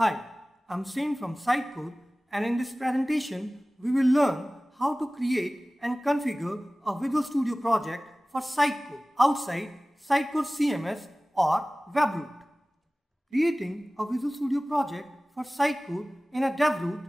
Hi, I'm Sen from Sitecore and in this presentation we will learn how to create and configure a Visual Studio project for Sitecore outside Sitecore CMS or WebRoot. Creating a Visual Studio project for Sitecore in a dev root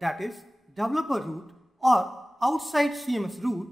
that is developer root or outside CMS root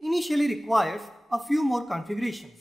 initially requires a few more configurations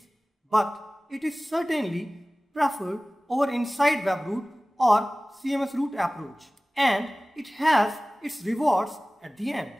but it is certainly preferred over inside WebRoot or CMS root approach and it has its rewards at the end.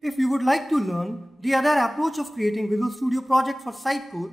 If you would like to learn the other approach of creating Visual Studio project for Sitecore,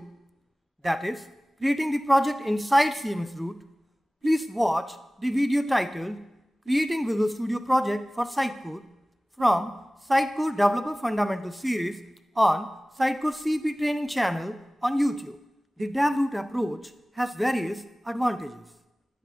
that is creating the project inside CMS root, please watch the video titled Creating Visual Studio Project for Sitecore from Sitecore Developer Fundamental Series on Sitecore CP training channel on YouTube. The DevRoot approach has various advantages.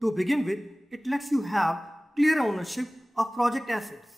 To begin with, it lets you have clear ownership of project assets.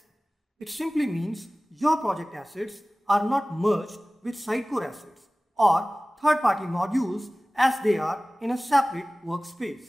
It simply means your project assets are not merged with Sitecore assets or third-party modules as they are in a separate workspace,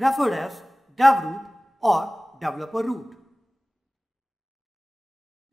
referred as DevRoot or Developer Root.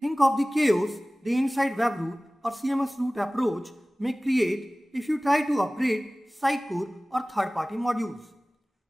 Think of the chaos the inside WebRoot or CMS root approach may create if you try to upgrade Sitecore or third-party modules.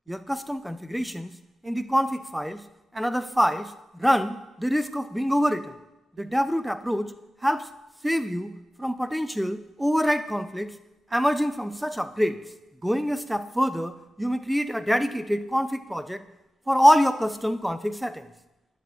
Your custom configurations in the config files and other files run the risk of being overwritten. The DevRoot approach helps save you from potential override conflicts emerging from such upgrades. Going a step further, you may create a dedicated config project for all your custom config settings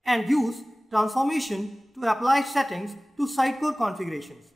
and use transformation to apply settings to Sitecore configurations,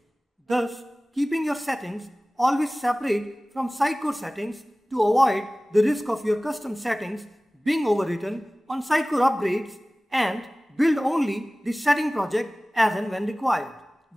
thus keeping your settings always separate from Sitecore settings to avoid the risk of your custom settings being overwritten on Sitecore upgrades and build only the setting project as and when required.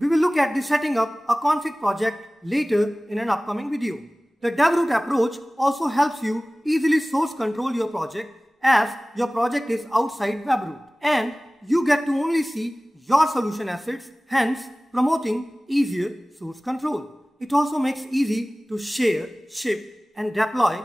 We will look at the setting up a config project later in an upcoming video. The DevRoot approach also helps you easily source control your project as your project is outside WebRoot and you get to only see your solution assets hence promoting easier source control. It also makes easy to share, ship and deploy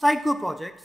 Sitecore projects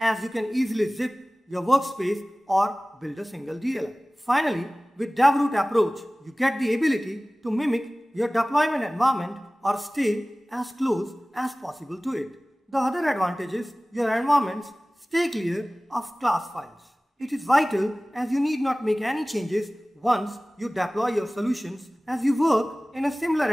as you can easily zip your workspace or build a single DLL. Finally, with DevRoot approach, you get the ability to mimic your deployment environment or stay as close as possible to it. The other advantage is your environments stay clear of class files. It is vital as you need not make any changes once you deploy your solutions as you work in a similar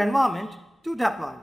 environment to deployment.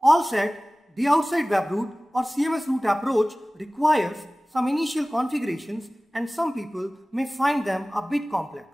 All said, the outside web WebRoot or CMS root approach requires some initial configurations and some people may find them a bit complex.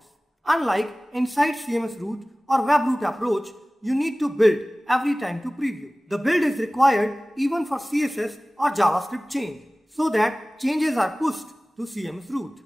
Unlike inside CMS root or web WebRoot approach, you need to build every time to preview. The build is required even for CSS or JavaScript change so that changes are pushed to CMS root.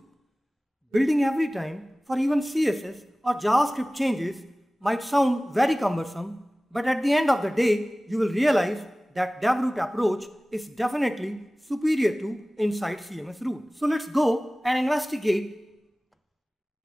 Building every time for even CSS or JavaScript changes might sound very cumbersome, but at the end of the day, you will realize that DevRoot approach is definitely superior to inside CMS root. So let's go and investigate.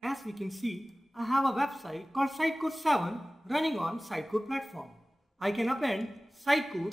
As we can see, I have a website called Sitecore 7 running on Sitecore platform. I can append Sitecore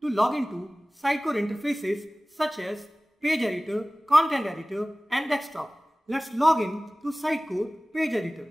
to log into Sitecore interfaces such as page editor, content editor and desktop. Let's log in to Sitecore page editor.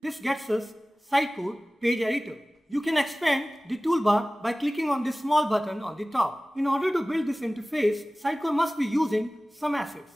This gets us Sitecore page editor. You can expand the toolbar by clicking on this small button on the top. In order to build this interface, Sitecore must be using some assets.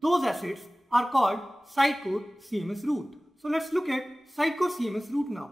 Those assets are called Sitecore CMS root. So let's look at Sitecore CMS root now.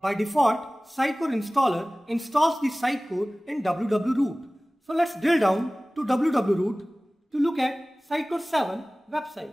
By default, Sitecore installer installs the Sitecore in www-root. So let's drill down to www-root to look at Sitecore 7 website.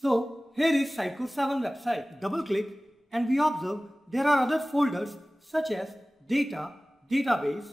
So here is Sitecore 7 website. Double click and we observe there are other folders such as data, database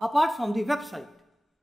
apart from the website.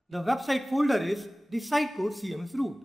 The website folder is the Sitecore CMS root.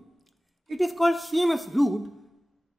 It is called CMS root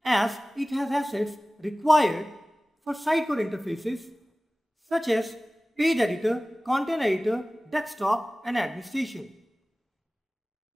as it has assets required for Sitecore interfaces such as page editor, content editor, desktop and administration.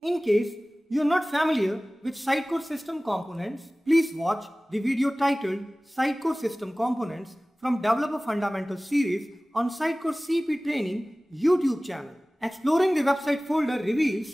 In case you are not familiar with Sitecore system components, please watch the video titled Sitecore system components from Developer Fundamentals series on Sitecore CP training YouTube channel. Exploring the website folder reveals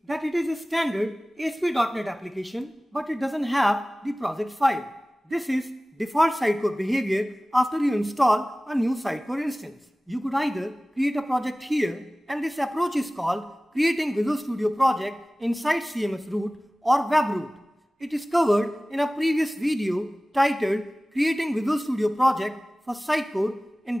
that it is a standard ASP.NET application but it doesn't have the project file. This is default Sitecore behavior after you install a new Sitecore instance. You could either create a project here and this approach is called creating Visual Studio project inside CMS root or web root. It is covered in a previous video titled Creating Visual Studio Project for Sitecore in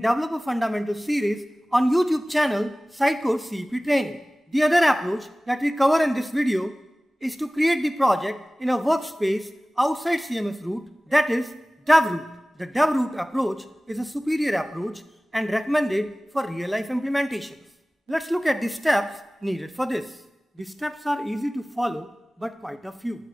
Developer Fundamental series on YouTube channel Sitecore CEP Training. The other approach that we cover in this video is to create the project in a workspace outside CMS root that is DevRoot. The DevRoot approach is a superior approach and recommended for real-life implementations. Let's look at the steps needed for this. The steps are easy to follow but quite a few.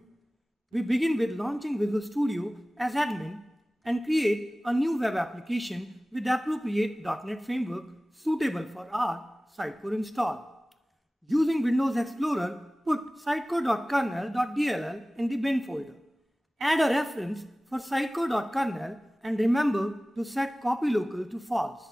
We begin with launching Visual Studio as admin and create a new web application with appropriate .NET framework suitable for our Sitecore install. Using Windows Explorer, put sitecore.kernel.dll in the bin folder. Add a reference for sitecore.kernel and remember to set copy local to false.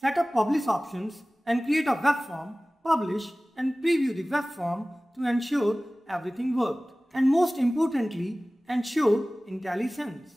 Set up publish options and create a web form, publish and preview the web form to ensure everything worked. And most importantly, ensure IntelliSense.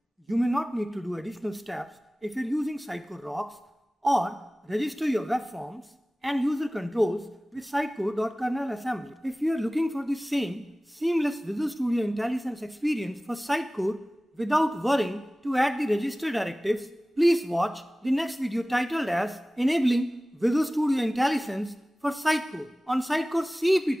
You may not need to do additional steps if you're using Sitecore Rocks or register your web forms and user controls with sitecore.kernel assembly. If you are looking for the same seamless Visual Studio IntelliSense experience for Sitecore without worrying to add the register directives, please watch the next video titled as Enabling Visual Studio IntelliSense for Sitecore on Sitecore CEP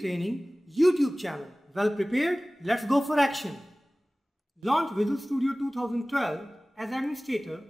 Training YouTube channel. Well prepared? Let's go for action. Launch Visual Studio 2012 as administrator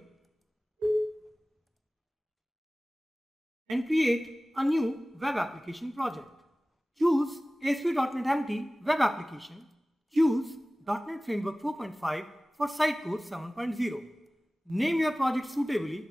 and create a new web application project. Choose ASP.NET Empty Web Application. Choose .NET Framework 4.5 for Sitecore 7.0. Name your project suitably.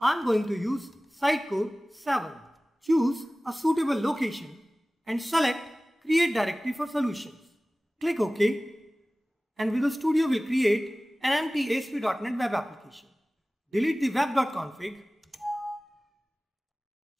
I'm going to use Sitecore 7. Choose a suitable location and select Create Directory for Solutions. Click OK and Visual Studio will create an empty ASP.NET web application. Delete the web.config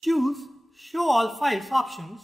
Choose Show All Files options.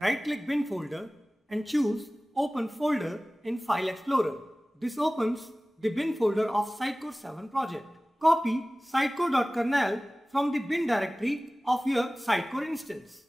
Right-click bin folder and choose Open folder in File Explorer. This opens the bin folder of Sitecore 7 project. Copy sitecore.kernel from the bin directory of your Sitecore instance.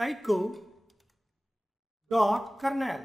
Sitecore.kernel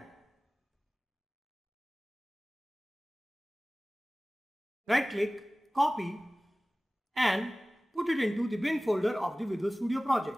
Right click, copy and put it into the bin folder of the Visual Studio project.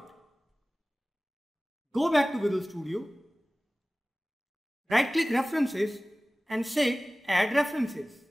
Go back to Visual Studio, right click references and say add references.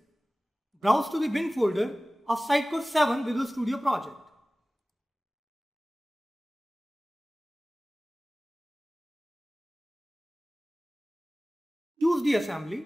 Browse to the bin folder of Sitecore 7 Visual Studio project. Choose the assembly,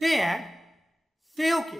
say add, say OK.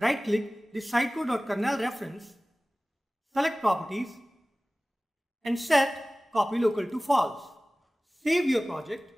Right click the sitecore.kernel reference, select properties and set copy local to false. Save your project.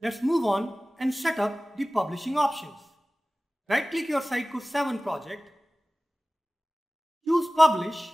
Let's move on and set up the publishing options. Right click your Sitecore 7 project, choose publish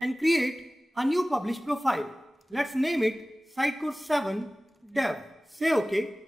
and create a new publish profile. Let's name it Sitecore 7 dev. Say OK.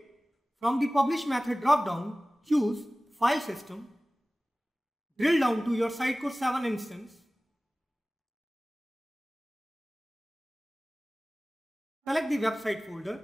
From the publish method dropdown, choose file system, drill down to your Sitecore 7 instance, select the website folder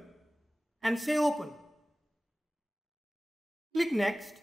and say open. Click next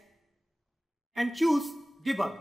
and choose debug.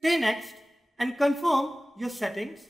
Say next and confirm your settings.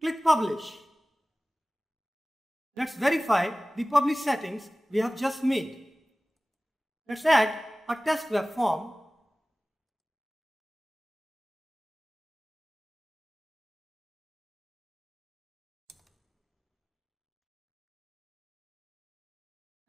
Click publish. Let's verify the publish settings we have just made. Let's add a test web form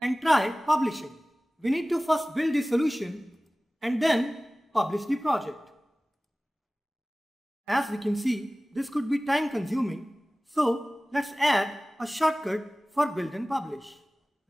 and try publishing. We need to first build the solution and then publish the project. As we can see, this could be time consuming. So let's add a shortcut for build and publish.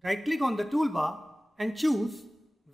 Right click on the toolbar and choose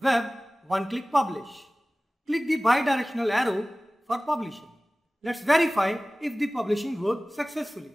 Web one-click publish. click the bidirectional arrow for publishing. Let's verify if the publishing worked successfully.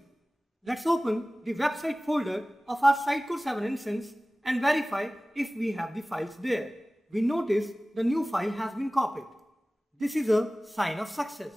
Let's open the website folder of our Sitecore 7 instance and verify if we have the files there. We notice the new file has been copied. This is a sign of success.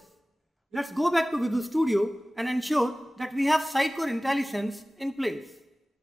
Let's go back to Visual Studio and ensure that we have Sitecore IntelliSense in place.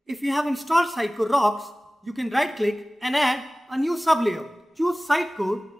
If you have installed Sitecore Rocks, you can right click and add a new sublayout. Choose Sitecore,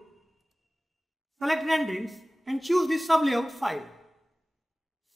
select renderings and choose the sublayout file.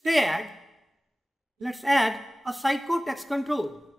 Say add. Let's add a Sitecore text control.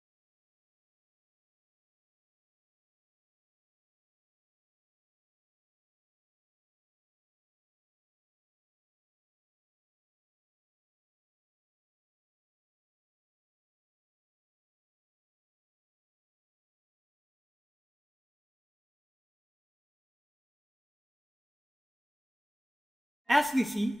As we see,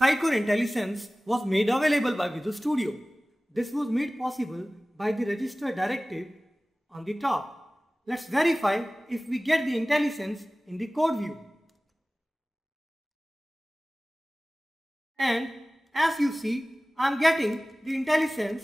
Sitecore IntelliSense was made available by Visual Studio. This was made possible by the register directive on the top. Let's verify if we get the IntelliSense in the code view. And as you see, I am getting the IntelliSense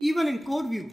even in code view.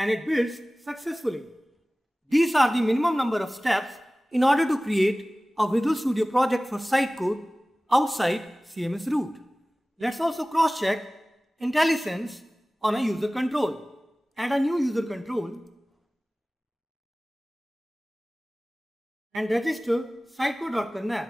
And it builds successfully. These are the minimum number of steps in order to create a Visual Studio project for Sitecore outside CMS root. Let's also cross-check IntelliSense on a user control. Add a new user control and register sitecore.kernel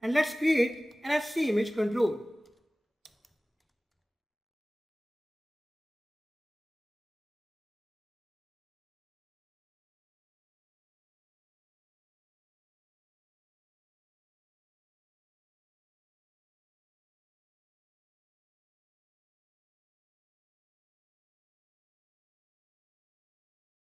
and let's create an SC image control.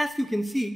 As you can see,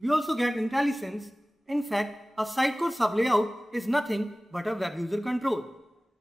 we also get IntelliSense. In fact, a Sitecore sublayout is nothing but a web user control.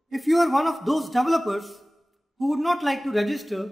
If you are one of those developers who would not like to register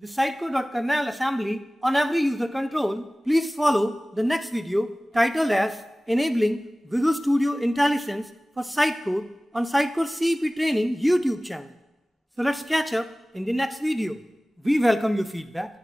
the sitecore.kernel assembly on every user control, please follow the next video titled as Enabling Visual Studio IntelliSense for Sitecore on Sitecore CEP Training YouTube channel. So let's catch up in the next video. We welcome your feedback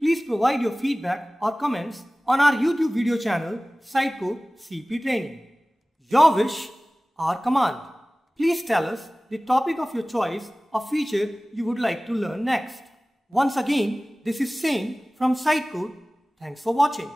Please provide your feedback or comments on our YouTube video channel Sitecore CP Training. Your wish, our command. Please tell us the topic of your choice or feature you would like to learn next. Once again, this is Sen from Sitecore. Thanks for watching.